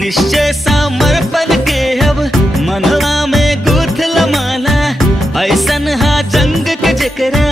निश्चय समर्पण के अब मनवा में गुथ लमाला ऐसन हा जंग के जकरा,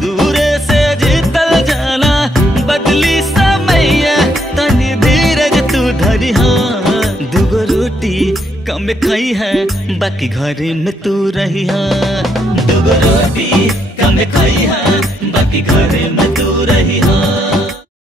दूर से जीतल जाला बदली समैया, तनी धीरज तू धरी हाँ। दुगो रोटी कम खाई है, बाकी घर में तू रही हाँ। दुगो रोटी कम खाई है, बाकी घर में तू रही हाँ।